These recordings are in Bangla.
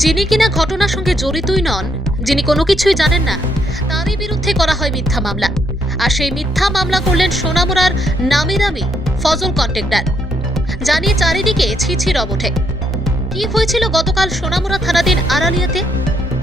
যিনি কিনা ঘটনার সঙ্গে জড়িতই নন, যিনি কোনো কিছুই জানেন না, তারই বিরুদ্ধে করা হয় মিথ্যা মামলা। আর সেই মিথ্যা মামলা করলেন সোনামুড়ার নামি দামি ফজল কন্ট্রাক্টর। জানিয়ে চারিদিকে ছিছির অবঠে কি হয়েছিল গতকাল সোনামুড়া থানাধীন আড়ালিয়াতে?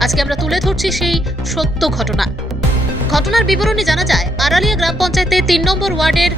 আজকে আমরা তুলে ধরছি সেই সত্য ঘটনা। ঘটনার বিবরণী জানা যায়, আড়ালিয়া গ্রাম পঞ্চায়েতের তিন নম্বর ওয়ার্ডের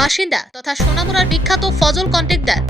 বাসিন্দা তথা সোনামুড়ার বিখ্যাত ফজল কন্ট্রাক্টর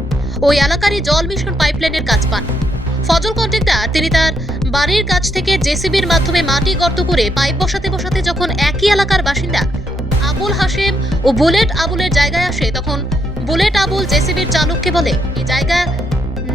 ওই এলাকারই জল মিশন পাইপলাইনের কাজ পান। ফজল কন্ট্রাক্টর তিনি তার বাড়ির কাছ থেকে জেসিবির মাধ্যমে মাটি গর্ত করে পাইপ বসাতে বসাতে যখন একই এলাকার বাসিন্দা আবুল হাশেম ও বুলেট আবুলের জায়গায় আসে, তখন বুলেট আবুল জেসিবির চালককে বলে, এই জায়গা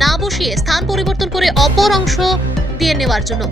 না বসিয়ে স্থান পরিবর্তন করে অপর অংশ দিয়ে নেওয়ার জন্য।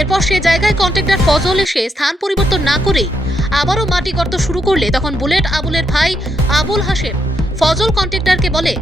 এরপর সে জায়গায় কন্ট্রাক্টর ফজল এসে স্থান পরিবর্তন না করেই আবারও মাটি গর্ত শুরু করলে, তখন বুলেট আবুলের ভাই আবুল হাশেম ফজল কন্ট্রাক্টরকে বলে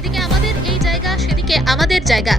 এদিকে আমাদের এই জায়গা, সেদিকে আমাদের জায়গা।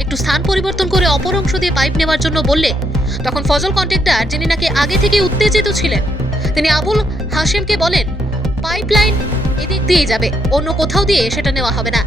একটু স্থান পরিবর্তন করে অপর অংশ দিয়ে পাইপ নেওয়ার জন্য বললে, তখন ফজল কন্ট্রাক্টর, যিনি নাকি আগে থেকে উত্তেজিত ছিলেন, তিনি আবুল হাশেমকে বলেন, পাইপলাইন এদিক দিয়েই যাবে, অন্য কোথাও দিয়ে সেটা নেওয়া হবে না।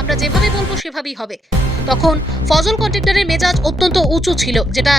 আমরা যেভাবে বলব সেভাবেই হবে। তখন ফজল কন্ট্রাক্টরের মেজাজ অত্যন্ত উঁচু ছিল, যেটা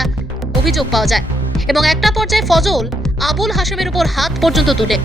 অভিযোগ পাওয়া যায়। এবং একটা পর্যায়ে ফজল আবুল হাশেমের উপর হাত পর্যন্ত তোলে।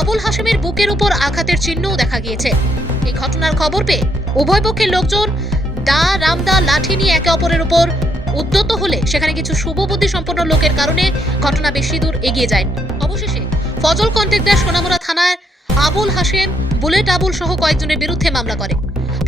আবুল হাশেমের বুকের উপর আঘাতের চিহ্নও দেখা গিয়েছে। এই ঘটনার খবর পেয়ে উভয় পক্ষের লোকজন দা রামদা লাঠি নিয়ে একে অপরের উপর উদ্যত হলে সেখানে কিছু শুভবুদ্ধি সম্পন্ন লোকের কারণে ঘটনা বেশি দূর এগিয়ে যায়। অবশেষে ফজল কন্ট্রাক্টর সোনামুড়া থানায় আবুল হাশেম, বুলেট আবুল সহ কয়েকজনের বিরুদ্ধে মামলা করে।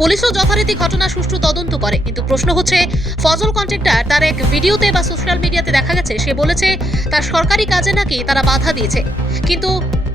পুলিশও যথারীতি ঘটনা সুষ্ঠু তদন্ত করে, কিন্তু প্রশ্ন হচ্ছে, ফজল কন্ট্রাক্টর তার এক ভিডিওতে বা সোশ্যাল মিডিয়াতে দেখা গেছে, সে বলেছে, তার সরকারি কাজে নাকি তারা বাধা দিয়েছে। কিন্তু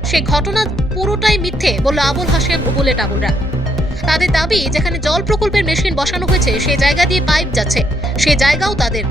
সে ঘটনা পুরোটাই মিথ্যে, বলল আবুল হাশেম ও বুলেট আবুলরা। তাদের দাবি, যেখানে জল প্রকল্পের মেশিন বসানো হয়েছে সেই জায়গা দিয়ে পাইপ যাচ্ছে সেই জায়গাও তাদের।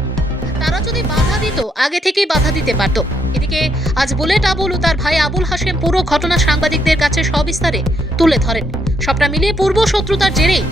তারা যদি বাধা দিত, আগে থেকেই বাধা দিতে পারত। এদিকে আজ বুলেট আবুল ও তার ভাই আবুল হাশেম পুরো ঘটনা সাংবাদিকদের কাছে সবিস্তারে তুলে ধরেন। সবটা মিলিয়ে পূর্ব শত্রুতার জেরেই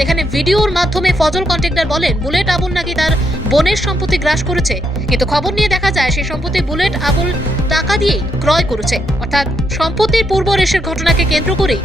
যেখানে ভিডিওর মাধ্যমে ফজল কন্ট্রাক্টর বলেন বুলেট আবুল নাকি তার বোনের সম্পত্তি গ্রাস করেছে? কিন্তু খবর নিয়ে দেখা যায় সেই সম্পত্তি বুলেট আবুল টাকা দিয়েই ক্রয় করেছে। অর্থাৎ সম্পত্তির পূর্ব রেশের ঘটনাকে কেন্দ্র করেই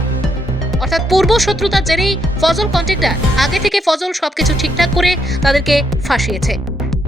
অর্থাৎ পূর্ব শত্রুতার জেরেই ফজল কন্ট্রাক্টর আগে থেকে ফজল সবকিছু ঠিকঠাক করে তাদেরকে ফাঁসিয়েছে।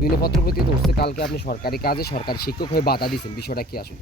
বিনপত্র প্রতি ধরছে কালকে আপনি সরকারি কাজে সরকারি শিক্ষক হয়ে বাধা দিয়েছেন। বিষয়টা কি আসলে?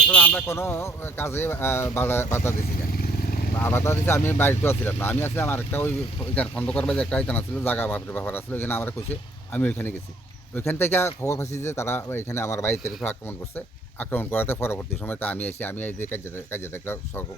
আসলে আমরা কোনো কাজে বাধা বাধা দিছি না। বাধা দিছি, আমি বাড়িতেও ছিলাম না। আমি আসলাম, আরেকটা ওই ওইখানে খন্দকার বাজে একটা ইতান ছিল জায়গা ব্যাপারে ব্যাপার আসলে ওইখানে আমরা খুশি আমি ওইখানে গেছি। ওইখান থেকে খবর পাচ্ছি যে তারা এখানে আমার বাড়িতে আক্রমণ করছে। আক্রমণ করাতে পরবর্তী সময়টা আমি এসে, আমি এই যে কাজে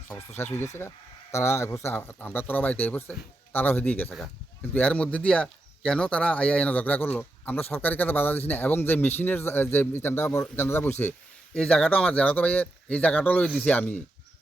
সমস্ত শেষ হয়ে গেছে। তারা এ পড়ছে আমরা তোরা বাড়িতে পড়ছে, তারাও হেদিয়ে গেছে গা। কিন্তু এর মধ্যে দিয়া কেন তারা আইয়া এনে ঝগড়া করল? আমরা সরকারি কাজে বাধা দিছি না, এবং যে মেশিনের যে চান্দা বসে, এই জায়গাটা আমার জায়গাতো ভাইয়ের, এই জায়গাটা লই দিছি আমি।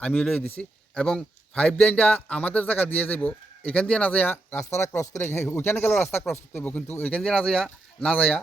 আমি লই দিছি, এবং ফাইভ লাইনটা আমাদের জায়গা দিয়ে যাব এখান দিয়ে না যাইয়া রাস্তাটা ক্রস করে ওইখানে গেলেও রাস্তা ক্রস করতে হইব কিন্তু ওইখান দিয়ে না যাইয়া না যাইয়া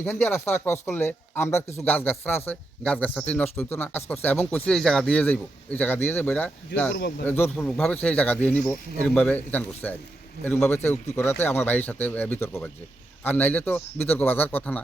এখান দিয়ে রাস্তাটা ক্রস করলে আমরা কিছু গাছ গাছরা আছে গাছ গাছরাটি নষ্ট হইতো না। কাজ করছে এবং কইছে এই জায়গা দিয়ে যাইব এই জায়গা দিয়ে যাইব এটা জোরপূর্বকভাবে সেই জায়গা দিয়ে নিব এরকমভাবে ইটান করছে আর এরকমভাবে সে উক্তি করাতে আমার ভাইয়ের সাথে বিতর্ক বাজছে। আর নাইলে তো বিতর্ক বাজার কথা না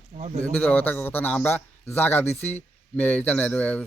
বিতর্ক বাজার কথা না আমরা জায়গা দিছি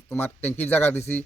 তোমার ট্যাঙ্কির জায়গা দিছি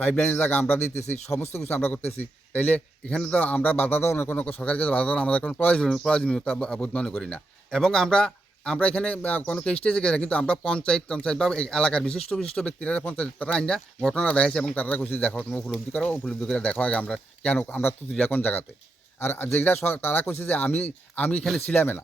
পাইপ লাইনের জায়গা আমরা দিতেছি, সমস্ত কিছু আমরা করতেছি, তাইলে এখানে তো আমরা বাধা দেওয়ার কোনো সরকারি কাছে বাধা দেওয়ার আমাদের কোনো প্রয়োজন প্রয়োজনীয়তা বোধ মনে করি না। এবং আমরা আমরা এখানে কোনো স্টেজে গেছি কিন্তু আমরা পঞ্চায়েত পঞ্চায়েত বা এলাকার বিশিষ্ট বিশিষ্ট ব্যক্তিরা, পঞ্চায়েত তারা আইনা ঘটনা দেখাইছে এবং তারা খুশি দেখো তুমি উপলব্ধি করো, উপলব্ধি করে দেখো আগে আমরা কেন, আমরা তো কোন জায়গাতে? আর স- তারা কইছে যে আমি আমি এখানে ছিলাম না।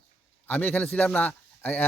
আমি এখানে ছিলাম না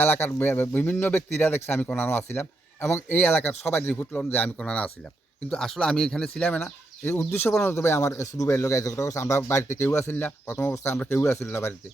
এলাকার বিভিন্ন ব্যক্তিরা দেখছে আমি কোনানো আসছিলাম এবং এই এলাকার সবাই রিপোর্ট লন যে আমি কোনানো আসছিলাম কিন্তু আসলে আমি এখানে ছিলাম না। এই উদ্দেশ্য প্রণত ভাই আমার শুরু লোক যোগাযোগ করছে। আমরা বাড়িতে কেউ আসিল না। প্রথম অবস্থায় আমরা কেউ আসিল না বাড়িতে।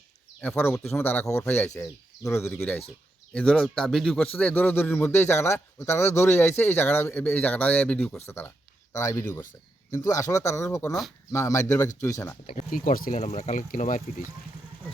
পরবর্তী সময় তারা খবর পাই আইসে দৌড়াদৌড়ি করে আইসে। এই দৌড় তার ভিডিও করছে যে এই দৌড়াদৌড়ির মধ্যে এই জায়গাটা তারা দৌড়ে আইসে এই জায়গাটা এই জায়গাটা ভিডিও করছে তারা। তারা ভিডিও করছে। কিন্তু আসলে তারা কোনো মা- মাইদের বা কিছু হয়েছে না। কি করছিলেন আমরা? কালকে কিলো মায়ের পিটিস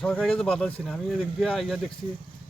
সরকারি কাছে বাধা দিচ্ছি না। আমি এদিক দিয়ে ইয়া দেখছি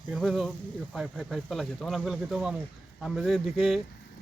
এখানে ফাইভ ফাইভ ফাইভ ফেলাইছে তখন আমি বললাম কি তো মামু আমরা যে এদিকে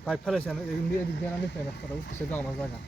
ফাইভ ফেলাইছি এদিক দিয়ে এদিক দিয়ে ফেলে রাস্তাটা আমার জায়গা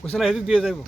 কইছে না এদিক দিয়ে যাইব।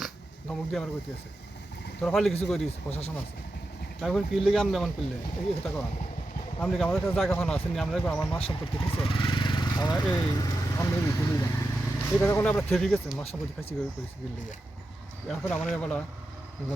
ধমক দিয়ে আমার কইতে আছে। তোরা ফালি কিছু করে দিয়েছে প্রশাসন আছে। বলি কি লেগে আমি এমন করলে এই কথা করা আপনি আমাদের কাছে জায়গা ফানা আছে, নি আমরা আমার মাস সম্পত্তি দিচ্ছে আমার এই আমি দিলি এই কথা কোনো আমরা খেপে গেছে মাস সম্পত্তি খাইছি করে করেছি দিল্লি এখন আমার বলা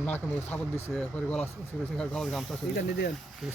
নাকে মুখে সাপোর্ট দিছে পরে গলা সিঙ্গার সিঙ্গার গলার গামছা চলে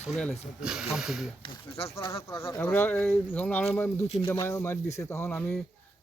চলে এলাইছে গামছা দিয়ে এবারে এই যখন আমি দু তিনটা মাইট দিছে তখন আমি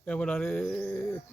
এবারে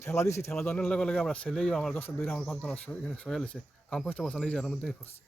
ঠেলা দিছি ঠেলা জানার লগে লগে আমরা ছেলেই আমার দশটা দুই আমার ঘণ্টা এখানে সয়ে এলেছে কাম্পোস্টটা বসা এই যার মধ্যে পড়ছে।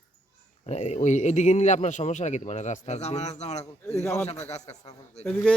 মানে ওই এদিকে নিলে আপনার সমস্যা লাগে মানে রাস্তা এদিকে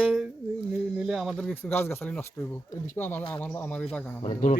নিলে আমাদের কিছু গাছ গাছালি নষ্ট হইব। এদিকেও আমার আমার আমার এই বাগান মানে কোনো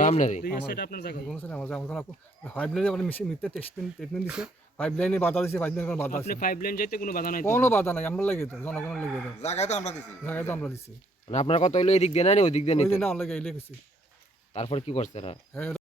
সাইড আমার ফাইভ লাইনে আমার মিশে মিথ্যে টেস্টমেন্ট ট্রিটমেন্ট দিছে। ফাইভ লাইনে বাধা দিছে ফাইভ লাইনে কোনো বাধা আছে পাইপ লাইন যাইতে কোনো বাধা নাই কোনো বাধা নাই আমরা লাগে তো জনগণের লাগে তো জায়গায় তো আমরা দিছি। জায়গায় তো আমরা দিছি। মানে আপনার কথা হইল এদিক দিয়ে না ওই দিক দিয়ে নিতে? আমরা লাগে এলে গেছি। তারপর কি করছে এরা? হ্যাঁ